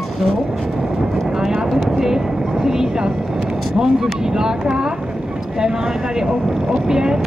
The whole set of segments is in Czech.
vstup. A já tu chci přivítat Honzu Šídláka, tady máme tady opět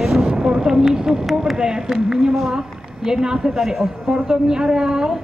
jednu sportovní vstupku, protože jak jsem zmiňovala, jedná se tady o sportovní areál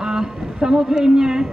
a samozřejmě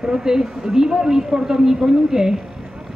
pro ty výborné sportovní koníky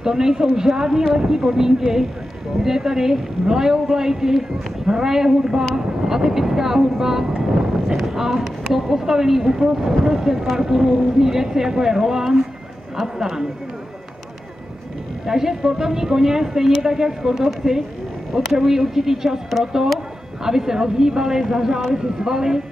to nejsou žádné lehké podmínky, kde tady vlajou vlajky, hraje hudba, atypická hudba a jsou postavený uprostřed parkouru různé věci, jako je Roland a stan. Takže sportovní koně, stejně tak jak sportovci, potřebují určitý čas pro to, aby se rozhýbali, zažáli si svaly,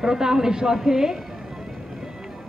protáhli šlachy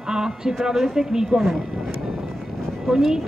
a připravili se k výkonu. Koník,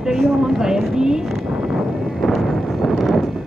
který ho Honza jezdí,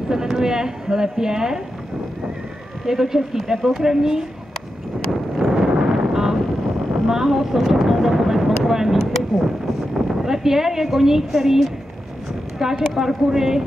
se jmenuje Lepěr. Je to český teplokrevník a má ho v současnou dobu ve skokovém výcviku. Lepěr je koník, který skáče parkury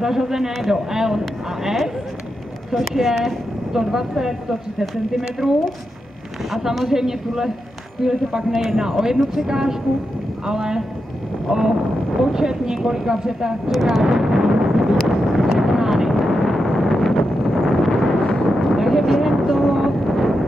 zařazené do L a S, což je 120-130 cm. A samozřejmě v tuhle chvíli se pak nejedná o jednu překážku, ale o počet několika překážek, překonány. Takže během toho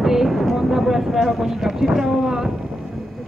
ty Honza bude svého koníka připravovat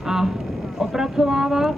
a opracovávat.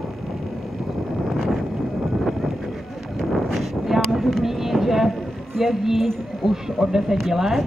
Já můžu zmínit, že jezdí už od deseti let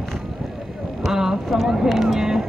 a samozřejmě,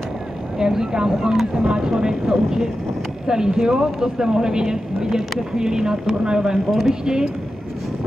jak říkám, úplně se má člověk co učit celý život, to jste mohli vidět, vidět před chvílí na turnajovém kolbišti,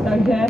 takže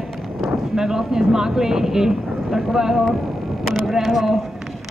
jsme vlastně zmákli i takového dobrého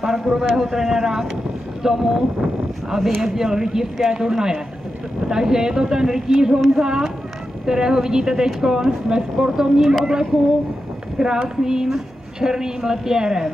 parkourového trenéra k tomu, aby jezdil rytířské turnaje. Takže je to ten rytíř Honza, kterého vidíte teď ve sportovním obleku s krásným černým lepěrem.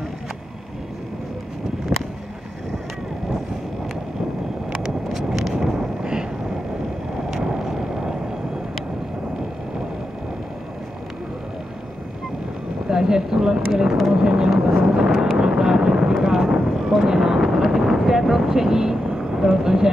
Takže v tuhle chvíli samozřejmě říká koně na atypické prostředí, protože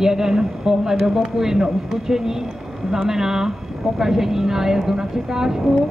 jeden pohled do boku, jedno uskočení, znamená pokažení nájezdu na překážku.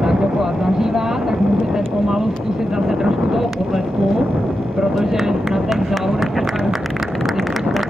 Tak dokola zažívá, tak můžete pomalu zkusit zase trošku toho potlesku, protože na ten zaur se pak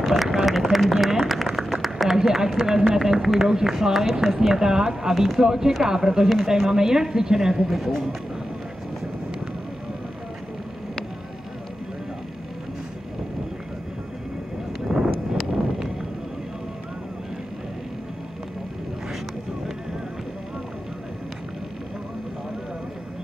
tleská decentně. Takže ať si vezme ten svůj doušek slávy přesně tak a ví, co ho čeká, protože my tady máme jinak cvičené publikum.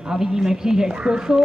A vidíme křížek kusu,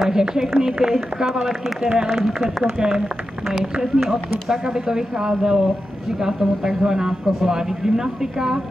takže všechny ty kavaletky, které leží před skokem, mají přesný odstup tak, aby to vycházelo. Říká tomu takzvaná skoková gymnastika.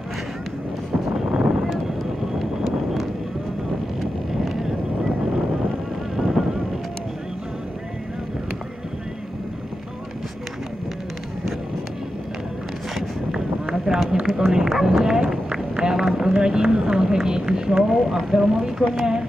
Krásně překonaný křížek. A já vám prozradím samozřejmě i show a filmový koně,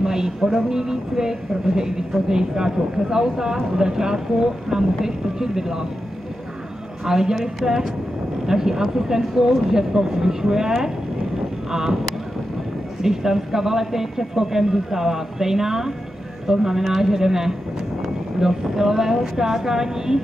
mají podobný výcvik, protože i když později skáčou přes auta, v začátku nám musí stočit vidla. A viděli jste naši asistentku, že skok zvyšuje a když tam z kavalety před skokem zůstává stejná, to znamená, že jdeme do silového skákání,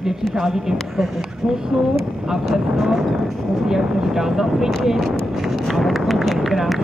kdy přichází ke skoku z plusu a přesto musí, jak se říká, zacvičit a odskočit krásně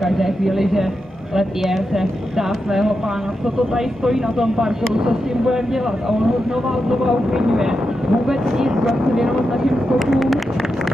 každé chvíli, že Letier se ptá svého pána, co to tady stojí na tom parkouru, co s tím budeme dělat. A on ho znova a znova uklidňuje. Vůbec nic, budeme se věnovat našim skokům,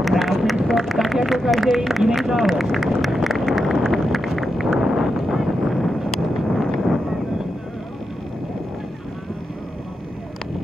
krásný skok, tak jako každý jiný závod.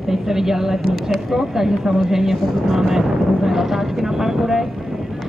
Teď se viděl letní přeskok, takže samozřejmě pokud máme různé zatáčky na parkourech,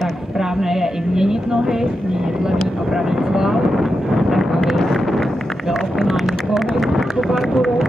tak správné je i měnit nohy, měnit levý a pravý sval, tak aby byl optimální pohyb po parkouru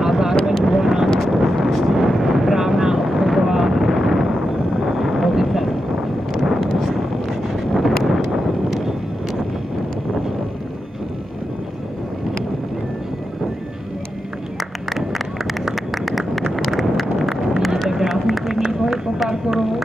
a zároveň volná správná odskoková pozice. Vidíte krásný klidný pohyb po parkouru.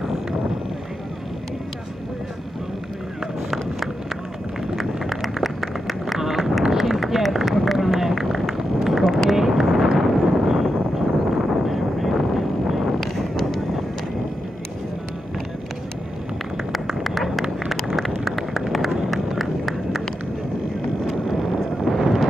A čistě připravené skoky.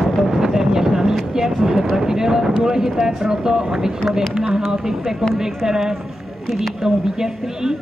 Potoutky téměř na místě, což je taky důle- důležité pro to, aby člověk nahnal ty sekundy, které chybí k tomu vítězství.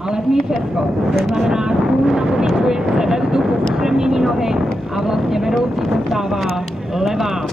A letní přeskok, to znamená kůl na povíčuje se ve vzduchu, upřemění nohy a vlastně vedoucí se stává levá.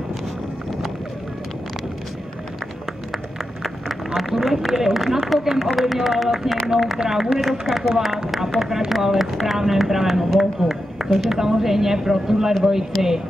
A v tuhle chvíli už naskokem ovlivňoval vlastně nohu, která bude doskakovat a pokračoval ve správném pravém oblouku. Což je samozřejmě pro tuhle dvojici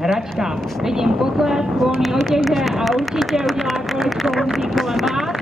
hračka. Vidím pokles, volný otěže a určitě udělá kolečko Honzí kolem vás,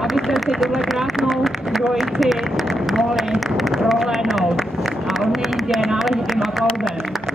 abyste si tuhle krásnou dvojici mohli prohlédnout a odměnit je náležitým aplauzem.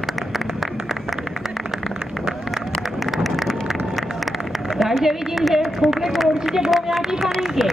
Takže vidím, že v publiku určitě budou nějaký faninky.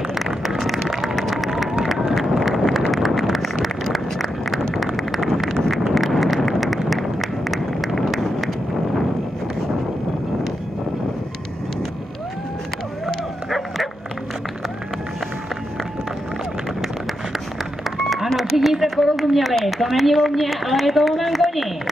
Ano, všichni jste porozuměli, to není o mně, ale je to o mém koni.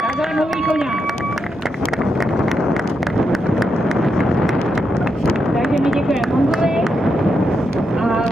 Takhle nový koňák. Takže my děkujeme Honzovi a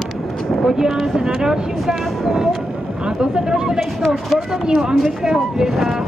podíváme se na další ukázku. A to se trošku teď z toho sportovního anglického světa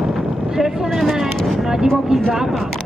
přesuneme na divoký západ.